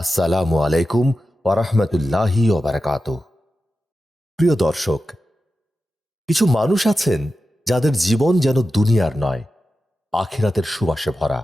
আসসালামু আলাইকুম ওরহমতুল্লাহি ওবরাকাত প্রিয় দর্শক, কিছু মানুষ আছেন যাদের জীবন যেন দুনিয়ার নয়, আখিরাতের সুবাসে ভরা,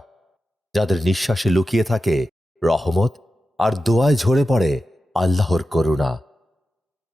যাদের নিঃশ্বাসে লুকিয়ে থাকে রহমত আর দোয়ায় ঝরে পড়ে আল্লাহর করুণা।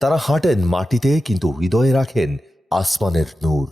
তারা হাঁটেন মাটিতে কিন্তু হৃদয়ে রাখেন আসমানের নূর।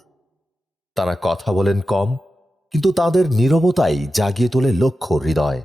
তারা কথা বলেন কম, কিন্তু তাদের নীরবতাই জাগিয়ে তোলে লক্ষ্য হৃদয়।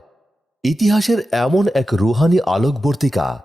ইতিহাসের এমন এক রুহানি আলোকবর্তিকা,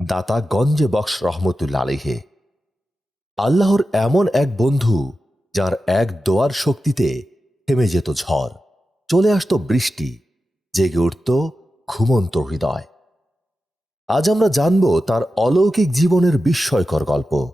দাতা গঞ্জে বক্স রহমতুল্লা আলিহে আল্লাহর এমন এক বন্ধু, যার এক দোয়ার শক্তিতে থেমে যেত ঝড়, চলে আসতো বৃষ্টি, জেগে উঠত ঘুমন্ত হৃদয়। আজ আমরা জানব তার অলৌকিক জীবনের বিস্ময়কর গল্প।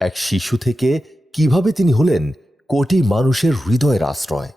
এক শিশু থেকে কীভাবে তিনি হলেন কোটি মানুষের হৃদয়ের আশ্রয়।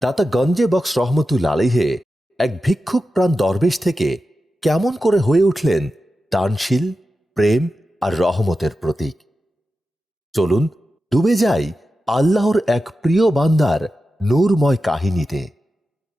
দাতা গঞ্জে বক্স রহমতুল আলিহে এক ভিক্ষুক প্রাণ দরবেশ থেকে কেমন করে হয়ে উঠলেন দানশীল, প্রেম আর রহমতের প্রতীক। চলুন, ডুবে যাই আল্লাহর এক প্রিয় বান্দার নূরময় কাহিনীতে।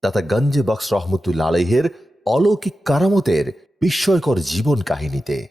দাতা গঞ্জে বক্স রহমতুল আলহের অলৌকিক কারামতের বিস্ময়কর জীবন কাহিনীতে।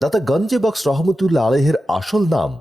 দাতা গঞ্জে বক্স রহমতুল্লা আলহের আসল নাম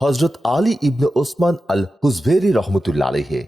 হজরত আলী ইবনে ওসমান আল হুজভেরি রহমতুল্লা আলহে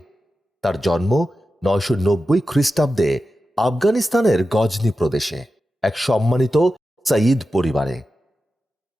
তার জন্ম নয়শো নব্বই খ্রিস্টাব্দে আফগানিস্তানের গজনি প্রদেশে এক সম্মানিত সাইদ পরিবারে।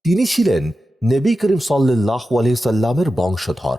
তিনি ছিলেন নবী করিম সাল্লাহ সাল্লামের বংশধর।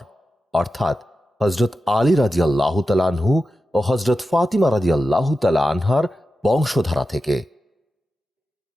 অর্থাৎ হজরত আলী রাজি আল্লাহ তালানহু ও হজরত ফাতিমা রাজি আল্লাহ তালা আনহার বংশধারা থেকে।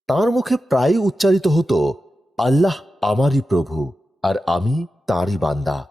তার মুখে প্রায় উচ্চারিত হতো, আল্লাহ আমারই প্রভু আর আমি তাঁরই বান্দা।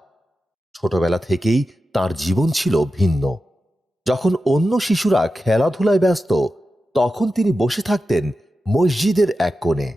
ছোটবেলা থেকেই তার জীবন ছিল ভিন্ন। যখন অন্য শিশুরা খেলাধুলায় ব্যস্ত, তখন তিনি বসে থাকতেন মসজিদের এক কোণে,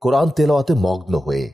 কোরআন তেলাওয়াতে মগ্ন হয়ে।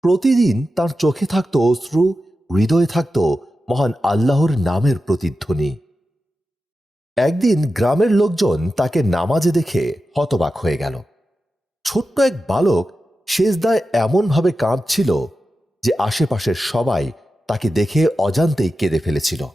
প্রতিদিন তার চোখে থাকত অশ্রু, হৃদয়ে থাকত মহান আল্লাহর নামের প্রতিধ্বনি। একদিন গ্রামের লোকজন তাকে নামাজে দেখে হতবাক হয়ে গেল। ছোট্ট এক বালক শেষদায় এমনভাবে কাঁদছিল যে আশেপাশের সবাই তাকে দেখে অজান্তেই কেঁদে ফেলেছিল।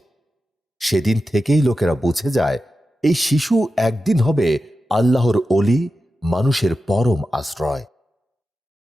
সেদিন থেকেই লোকেরা বুঝে যায়, এই শিশু একদিন হবে আল্লাহর অলি মানুষের পরম আশ্রয়।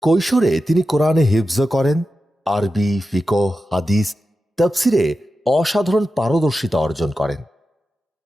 কৈশোরে তিনি কোরআনে হিফজ করেন, আরবি ফিকো হাদিস, তফসিরে অসাধারণ পারদর্শিতা অর্জন করেন।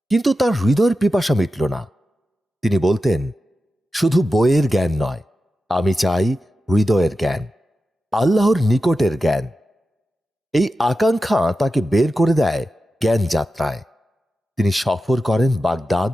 কিন্তু তার হৃদয়ের পিপাসা মিটল না। তিনি বলতেন, শুধু বইয়ের জ্ঞান নয়, আমি চাই হৃদয়ের জ্ঞান, আল্লাহর নিকটের জ্ঞান। এই আকাঙ্ক্ষা তাকে বের করে দেয় জ্ঞান যাত্রায়। তিনি সফর করেন বাগদাদ,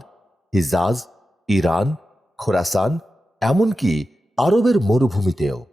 হিজাজ, ইরান, খোরাসান, এমনকি আরবের মরুভূমিতেও।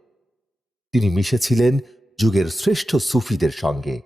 তিনি মিশেছিলেন যুগের শ্রেষ্ঠ সুফিদের সঙ্গে।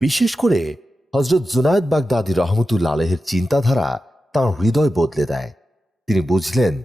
বিশেষ করে হজরত জুনায়দ বাগদাদি রহমতুল্লা আলহের চিন্তাধারা তাঁর হৃদয় বদলে দেয়। তিনি বুঝলেন,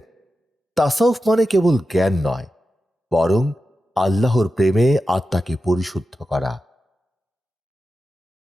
তাসাউফ মানে কেবল জ্ঞান নয়, বরং আল্লাহর প্রেমে আত্মাকে পরিশুদ্ধ করা।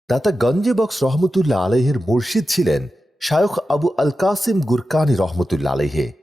দাতা গঞ্জে বক্স রহমতুল্লাহ আলহের মুর্শিদ ছিলেন শায়খ আবু আল কাসিম গুরকানি রহমতুল্লা আলহে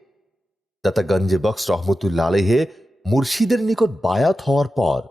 দাতা গঞ্জে বক্স রহমতুল্লা আলহে মুর্শিদের নিকট বায়াত হওয়ার পর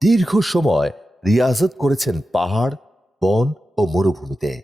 দীর্ঘ সময় রিয়াজত করেছেন পাহাড়, বন ও মরুভূমিতে।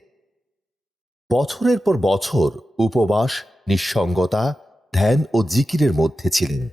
বছরের পর বছর উপবাস, নিঃসঙ্গতা, ধ্যান ও জিকিরের মধ্যে ছিলেন।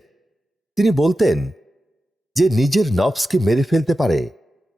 তিনি বলতেন, যে নিজের নফসকে মেরে ফেলতে পারে,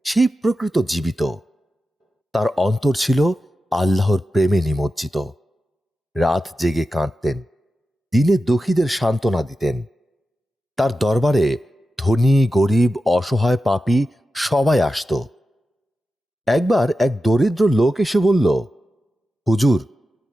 সেই প্রকৃত জীবিত। তার অন্তর ছিল আল্লাহর প্রেমে নিমজ্জিত। রাত জেগে কাঁদতেন দিনে দুঃখীদের সান্ত্বনা দিতেন। তার দরবারে ধনী, গরিব, অসহায় পাপী সবাই আসত। একবার এক দরিদ্র লোক এসে বলল, হুজুর,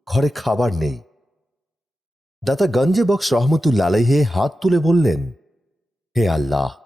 ঘরে খাবার নেই। দাতা গঞ্জে বক্স রহমতুল্লাহে হাত তুলে বললেন, হে আল্লাহ,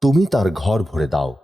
তুমি তার ঘর ভরে দাও।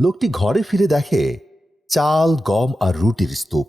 লোকটি ঘরে ফিরে দেখে চাল, গম আর রুটির স্তূপ।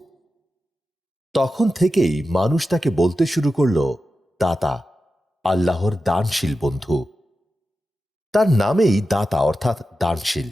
তখন থেকেই মানুষ তাকে বলতে শুরু করল, দাতা, আল্লাহর দানশীল বন্ধু। তার নামেই দাতা অর্থাৎ দানশীল।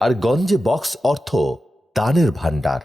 আর গঞ্জে বক্স অর্থ দানের ভাণ্ডার।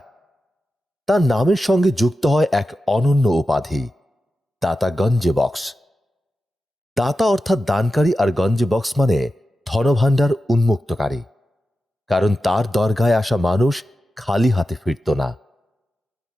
তার নামের সঙ্গে যুক্ত হয় এক অনন্য উপাধি, দাতা গঞ্জে বক্স। দাতা অর্থাৎ দানকারী আর গঞ্জে বক্স মানে ধনভাণ্ডার উন্মুক্তকারী। কারণ তার দরগায় আসা মানুষ খালি হাতে ফিরত না।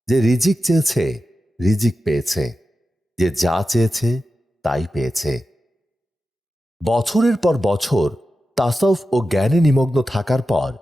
যে রিজিক চেয়েছে, রিজিক পেয়েছে। যে যা চেয়েছে, তাই পেয়েছে। বছরের পর বছর তাসাউফ ও জ্ঞানে নিমগ্ন থাকার পর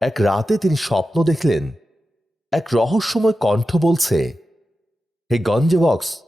এক রাতে তিনি স্বপ্ন দেখলেন, এক রহস্যময় কণ্ঠ বলছে, হে গঞ্জে বক্স,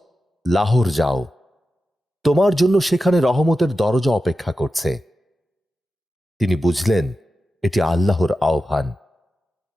লাহোর যাও। তোমার জন্য সেখানে রহমতের দরজা অপেক্ষা করছে। তিনি বুঝলেন এটি আল্লাহর আহ্বান।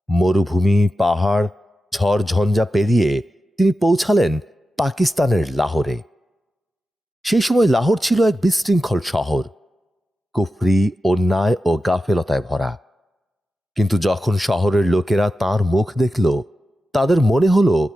মরুভূমি, পাহাড়, ঝড় ঝঞ্ঝা পেরিয়ে তিনি পৌঁছালেন পাকিস্তানের লাহোরে। সেই সময় লাহোর ছিল এক বিশৃঙ্খল শহর। কুফরি, অন্যায় ও গাফেলতায় ভরা। কিন্তু যখন শহরের লোকেরা তার মুখ দেখল, তাদের মনে হল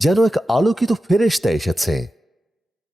যেন এক আলোকিত ফেরেস্তা এসেছে।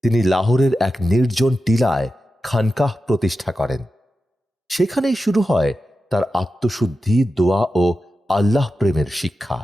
তিনি লাহোরের এক নির্জন টিলায় খানকাহ প্রতিষ্ঠা করেন। সেখানেই শুরু হয় তার আত্মশুদ্ধি, দোয়া ও আল্লাহ প্রেমের শিক্ষা।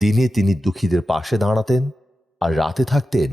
দিনে তিনি দুঃখীদের পাশে দাঁড়াতেন আর রাতে থাকতেন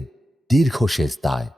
দীর্ঘ দায়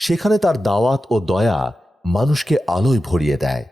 সেখানে তার দাওয়াত ও দয়া মানুষকে আলোয় ভরিয়ে দেয়।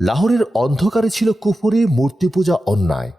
লাহোরের অন্ধকারে ছিল কুফরি মূর্তি পূজা অন্যায়।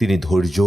তিনি ধৈর্য,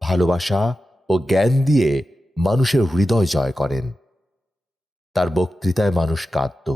ভালোবাসা ও জ্ঞান দিয়ে মানুষের হৃদয় জয় করেন। তার বক্তৃতায় মানুষ কাঁদত,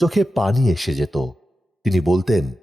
চোখে পানি এসে যেত। তিনি বলতেন,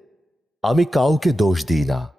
আমি কাউকে দোষ দিই না।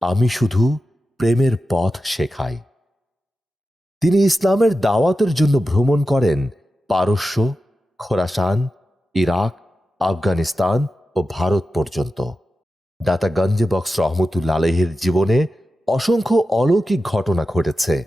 আমি শুধু প্রেমের পথ শেখাই। তিনি ইসলামের দাওয়াতের জন্য ভ্রমণ করেন পারস্য, খোরাসান, ইরাক, আফগানিস্তান ও ভারত পর্যন্ত। দাতা গঞ্জে বক্স রহমতুল্লা আলহের জীবনে অসংখ্য অলৌকিক ঘটনা ঘটেছে,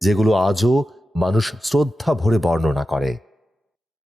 যেগুলো আজও মানুষ শ্রদ্ধা ভরে বর্ণনা করে।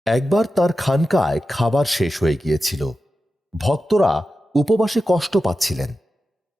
একবার তার খানকায় খাবার শেষ হয়ে গিয়েছিল। ভক্তরা উপবাসে কষ্ট পাচ্ছিলেন।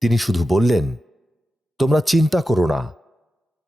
তিনি শুধু বললেন, তোমরা চিন্তা করো না।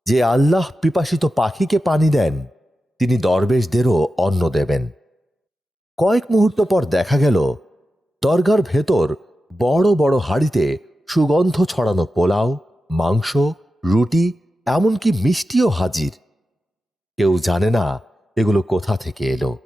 যে আল্লাহ পিপাসিত পাখিকে পানি দেন, তিনি দরবেশদেরও অন্ন দেবেন। কয়েক মুহূর্ত পর দেখা গেল, দরগার ভেতর বড় বড় হাড়িতে সুগন্ধ ছড়ানো পোলাও, মাংস, রুটি, এমনকি মিষ্টিও হাজির। কেউ জানে না এগুলো কোথা থেকে এলো।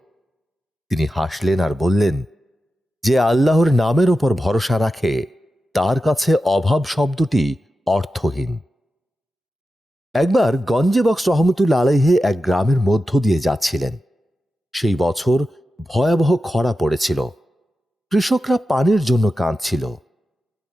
তিনি হাসলেন আর বললেন যে আল্লাহর নামের ওপর ভরসা রাখে, তার কাছে অভাব শব্দটি অর্থহীন। একবার গঞ্জে বক্স রহমতুল্লা আলাইহে এক গ্রামের মধ্য দিয়ে যাচ্ছিলেন। সেই বছর ভয়াবহ খরা পড়েছিল। কৃষকরা পানির জন্য কাঁদছিল।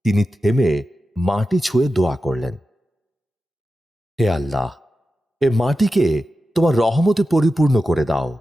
তিনি থেমে মাটি ছুঁয়ে দোয়া করলেন। হে আল্লাহ, এ মাটিকে তোমার রহমতে পরিপূর্ণ করে দাও।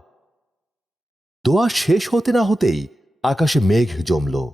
দোয়া শেষ হতে না হতেই আকাশে মেঘ জমল,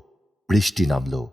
বৃষ্টি নামল,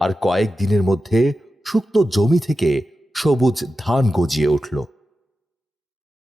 আর কয়েক দিনের মধ্যে শুকনো জমি থেকে সবুজ ধান গজিয়ে উঠল।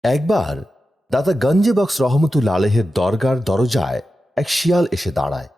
একবার দাদা গঞ্জে বক্স রহমতুল আলহের দরগার দরজায় এক শিয়াল এসে দাঁড়ায়।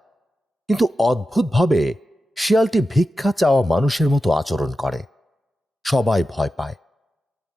কিন্তু অদ্ভুতভাবে শিয়ালটি ভিক্ষা চাওয়া মানুষের মতো আচরণ করে। সবাই ভয় পায়।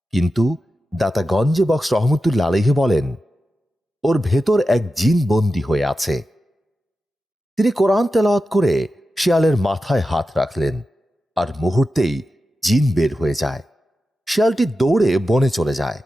কিন্তু দাতা গঞ্জে বক্স রহমতুল্লা আলহে বলেন, ওর ভেতর এক জিন বন্দী হয়ে আছে। তিনি কোরআন তেলাওয়াত করে শিয়ালের মাথায় হাত রাখলেন আর মুহূর্তেই জিন বের হয়ে যায়। শিয়ালটি দৌড়ে বনে চলে যায়।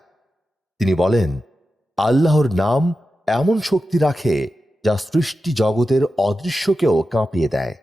তিনি বলেন, আল্লাহর নাম এমন শক্তি রাখে যা সৃষ্টি জগতের অদৃশ্যকেও কাঁপিয়ে দেয়।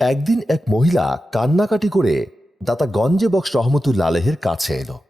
একদিন এক মহিলা কান্নাকাটি করে দাতা গঞ্জে বক্স রহমতুল্লা আলহের কাছে এলো।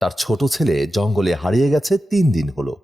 তার ছোট ছেলে জঙ্গলে হারিয়ে গেছে তিন দিন হল।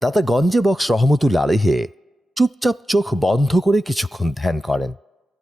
দাতা গঞ্জে বক্স রহমতুল্লা আলহে চুপচাপ চোখ বন্ধ করে কিছুক্ষণ ধ্যান করেন।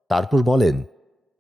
তারপর বলেন,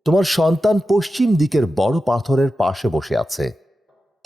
তোমার সন্তান পশ্চিম দিকের বড় পাথরের পাশে বসে আছে।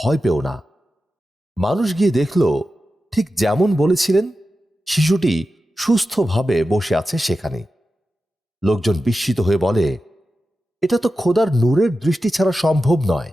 ভয় পেও না। মানুষ গিয়ে দেখল, ঠিক যেমন বলেছিলেন, শিশুটি সুস্থভাবে বসে আছে সেখানে। লোকজন বিস্মিত হয়ে বলে, এটা তো খোদার নূরের দৃষ্টি ছাড়া সম্ভব নয়।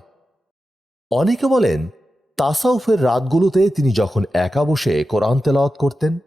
অনেকে বলেন, তাসাউফের রাতগুলোতে তিনি যখন একা বসে কোরআন তেলাওয়াত করতেন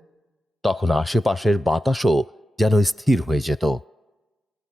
তখন আশেপাশের বাতাসও যেন স্থির হয়ে যেত।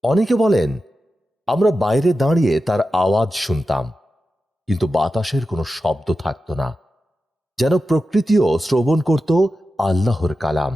অনেকে বলেন, আমরা বাইরে দাঁড়িয়ে তার আওয়াজ শুনতাম, কিন্তু বাতাসের কোনো শব্দ থাকত না, যেন প্রকৃতিও শ্রবণ করত আল্লাহর কালাম।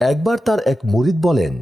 একবার তার এক মুরিদ বলেন,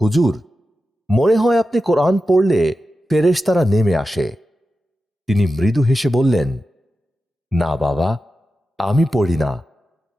হুজুর, মনে হয় আপনি কোরআন পড়লে ফেরেশতারা নেমে আসে। তিনি মৃদু হেসে বললেন, না বাবা, আমি পড়ি না।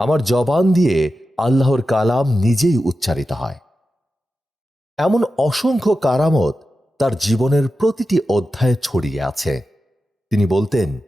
আমার জবান দিয়ে আল্লাহর কালাম নিজেই উচ্চারিত হয়। এমন অসংখ্য কারামত তার জীবনের প্রতিটি অধ্যায়ে ছড়িয়ে আছে। তিনি বলতেন,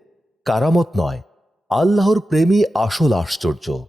কারামত নয়, আল্লাহর প্রেমই আসল আশ্চর্য।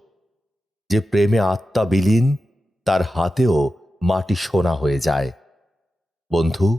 যে প্রেমে আত্মা বিলীন, তার হাতেও মাটি সোনা হয়ে যায়। বন্ধু,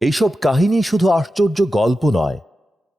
এইসব কাহিনী শুধু আশ্চর্য গল্প নয়,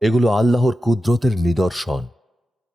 এগুলো আল্লাহর কুদরতের নিদর্শন।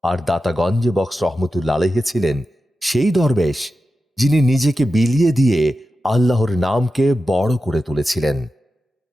আর দাতাগঞ্জে বক্স রহমতুল্লা আলহে ছিলেন সেই দরবেশ যিনি নিজেকে বিলিয়ে দিয়ে আল্লাহর নামকে বড় করে তুলেছিলেন।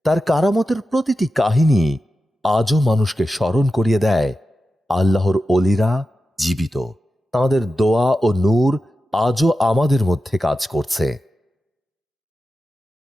তার কারামতের প্রতিটি কাহিনী আজও মানুষকে স্মরণ করিয়ে দেয়। আল্লাহর অলিরা জীবিত। তাঁদের দোয়া ও নূর আজও আমাদের মধ্যে কাজ করছে।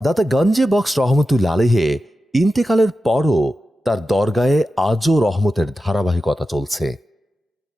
দাতা গঞ্জে বক্স রহমতুল্লা আলহে ইন্তেকালের পরও তার দরগায়ে আজও রহমতের ধারাবাহিকতা চলছে।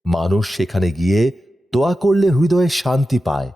মানুষ সেখানে গিয়ে দোয়া করলে হৃদয়ে শান্তি পায়,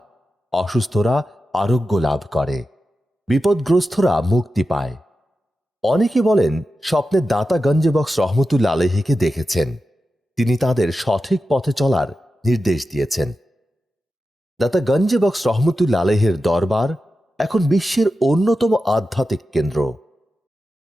অসুস্থরা আরোগ্য লাভ করে, বিপদগ্রস্তরা মুক্তি পায়। অনেকে বলেন, স্বপ্নে দাতা গঞ্জে বক্স রহমতুল্লা আলহিকে দেখেছেন। তিনি তাদের সঠিক পথে চলার নির্দেশ দিয়েছেন। দাতা গঞ্জে বক্স রহমতুল্লা আলহের দরবার এখন বিশ্বের অন্যতম আধ্যাত্মিক কেন্দ্র।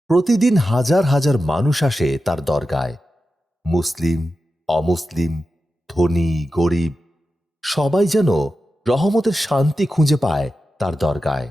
প্রতিদিন হাজার হাজার মানুষ আসে তার দরগায়। মুসলিম, অমুসলিম ধনী, গরিব, সবাই যেন রহমতের শান্তি খুঁজে পায় তার দরগায়।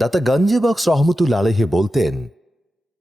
দাতা গঞ্জে বক্স রহমতুল আলহে বলতেন,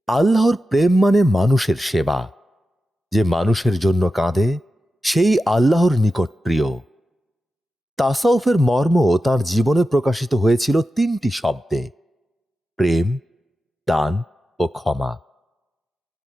আল্লাহর প্রেম মানে মানুষের সেবা। যে মানুষের জন্য কাঁদে, সেই আল্লাহর নিকট প্রিয়। তাসাউফের মর্ম তার জীবনে প্রকাশিত হয়েছিল তিনটি শব্দে, প্রেম, দান ও ক্ষমা।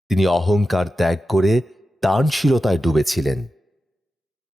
তিনি অহংকার ত্যাগ করে দানশীলতায় ডুবেছিলেন।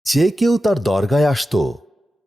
যে কেউ তার দরগায় আসত,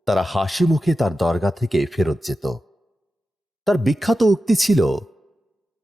তারা হাসি মুখে তার দরগা থেকে ফেরত যেত। তার বিখ্যাত উক্তি ছিল,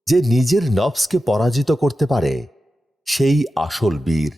যে নিজের নফসকে পরাজিত করতে পারে, সেই আসল বীর।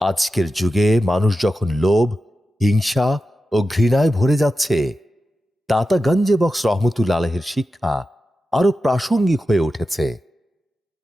আজকের যুগে মানুষ যখন লোভ, হিংসা ও ঘৃণায় ভরে যাচ্ছে, দাতা গঞ্জে বক্স রহমতুল আলহের শিক্ষা আরও প্রাসঙ্গিক হয়ে উঠেছে।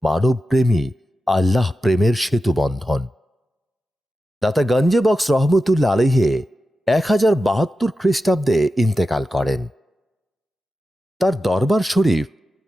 মানবপ্রেমী আল্লাহ প্রেমের সেতু বন্ধন দাতা গঞ্জে বক্স রহমতুল্লা আলহে এক হাজার বাহাত্তর খ্রিস্টাব্দে ইন্তেকাল করেন। তার দরবার শরীফ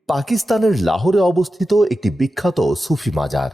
পাকিস্তানের লাহোরে অবস্থিত একটি বিখ্যাত সুফি মাজার,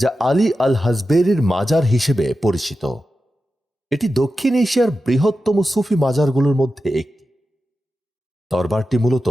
যা আলী আল হাজবেরির মাজার হিসেবে পরিচিত। এটি দক্ষিণ এশিয়ার বৃহত্তম সুফি মাজারগুলোর মধ্যে একটি। দরবারটি মূলত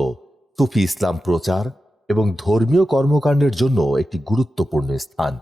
সুফি ইসলাম প্রচার এবং ধর্মীয় কর্মকাণ্ডের জন্য একটি গুরুত্বপূর্ণ স্থান।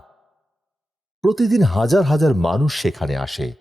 প্রতিদিন হাজার হাজার মানুষ সেখানে আসে।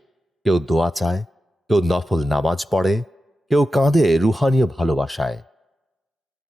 কেউ দোয়া চায়, কেউ নফল নামাজ পড়ে, কেউ কাঁদে রুহানীয় ভালোবাসায়।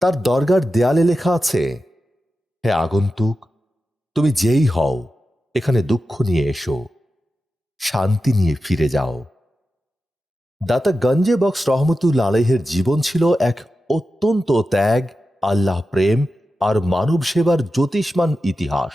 তার দরগার দেয়ালে লেখা আছে, হে আগন্তুক, তুমি যেই হও, এখানে দুঃখ নিয়ে এসো, শান্তি নিয়ে ফিরে যাও। দাতা গঞ্জে বক্স রহমতুল আলহের জীবন ছিল এক অত্যন্ত ত্যাগ, আল্লাহ প্রেম আর মানব সেবার জ্যোতিষ্মান ইতিহাস।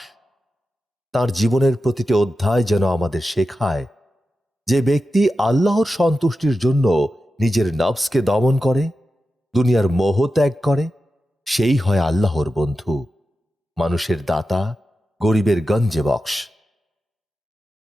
তার জীবনের প্রতিটি অধ্যায় যেন আমাদের শেখায় যে ব্যক্তি আল্লাহর সন্তুষ্টির জন্য নিজের নফসকে দমন করে, দুনিয়ার মোহ ত্যাগ করে, সেই হয় আল্লাহর বন্ধু, মানুষের দাতা, গরিবের গঞ্জে বক্স।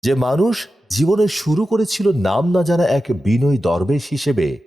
যে মানুষ জীবনে শুরু করেছিল নাম না জানা এক বিনয় দরবেশ হিসেবে,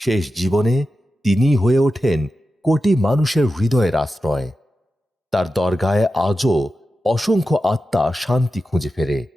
শেষ জীবনে তিনি হয়ে ওঠেন কোটি মানুষের হৃদয়ের আশ্রয়। তার দরগায় আজও অসংখ্য আত্মা শান্তি খুঁজে ফেরে।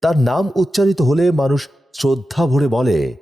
তার নাম উচ্চারিত হলে মানুষ শ্রদ্ধা ভরে বলে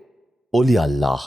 অলি আল্লাহ।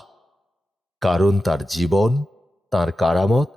কারণ তার জীবন, তার কারামত,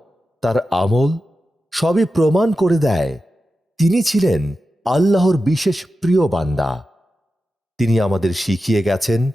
তার আমল সবই প্রমাণ করে দেয়, তিনি ছিলেন আল্লাহর বিশেষ প্রিয় বান্দা। তিনি আমাদের শিখিয়ে গেছেন,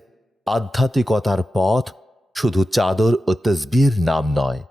আধ্যাত্মিকতার পথ শুধু চাদর ও তসবির নাম নয়।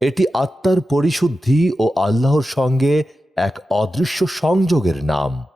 এটি আত্মার পরিশুদ্ধি ও আল্লাহর সঙ্গে এক অদৃশ্য সংযোগের নাম।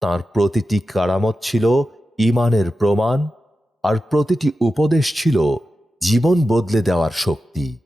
তার প্রতিটি কারামত ছিল ইমানের প্রমাণ, আর প্রতিটি উপদেশ ছিল জীবন বদলে দেওয়ার শক্তি।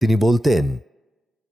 তিনি বলতেন,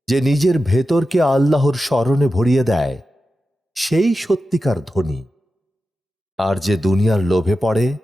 যে নিজের ভেতরকে আল্লাহর স্মরণে ভরিয়ে দেয়, সেই সত্যিকার ধনী। আর যে দুনিয়ার লোভে পড়ে,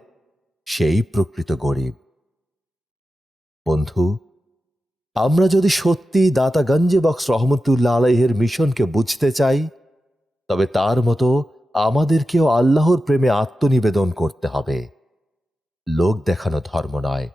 সেই প্রকৃত গরিব। বন্ধু আমরা যদি সত্যি দাতা গঞ্জে বক্স রহমতুল্লাহ আলাইহের মিশনকে বুঝতে চাই, তবে তার মতো আমাদেরকেও আল্লাহর প্রেমে আত্মনিবেদন করতে হবে। লোক দেখানো ধর্ম নয়,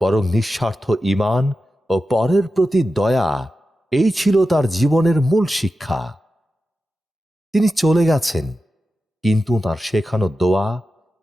বরং নিঃস্বার্থ ইমান ও পরের প্রতি দয়া, এই ছিল তার জীবনের মূল শিক্ষা। তিনি চলে গেছেন, কিন্তু তার শেখানো দোয়া,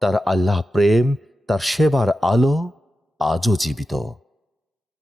তার আল্লাহ প্রেম, তার সেবার আলো আজও জীবিত।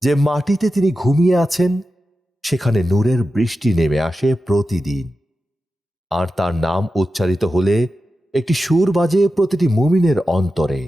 যে মাটিতে তিনি ঘুমিয়ে আছেন, সেখানে নূরের বৃষ্টি নেমে আসে প্রতিদিন। আর তার নাম উচ্চারিত হলে একটি সুর বাজে প্রতিটি মুমিনের অন্তরে।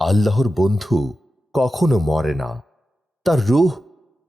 আল্লাহর বন্ধু কখনো মরে না। তার রুহ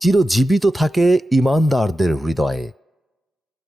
চিরজীবিত থাকে ইমানদারদের হৃদয়ে।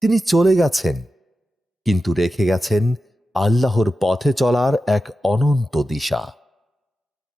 তিনি চলে গেছেন, কিন্তু রেখে গেছেন আল্লাহর পথে চলার এক অনন্ত দিশা।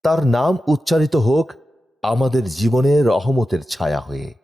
তার নাম উচ্চারিত হোক আমাদের জীবনে রহমতের ছায়া হয়ে।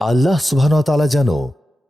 আল্লাহ সুবাহতালা যেন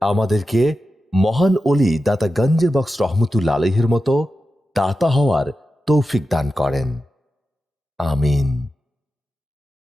আমাদেরকে মহান অলি দাতা গঞ্জের বক্স রহমতুল্লা আলহের মতো দাতা হওয়ার তৌফিক দান করেন। আমিন।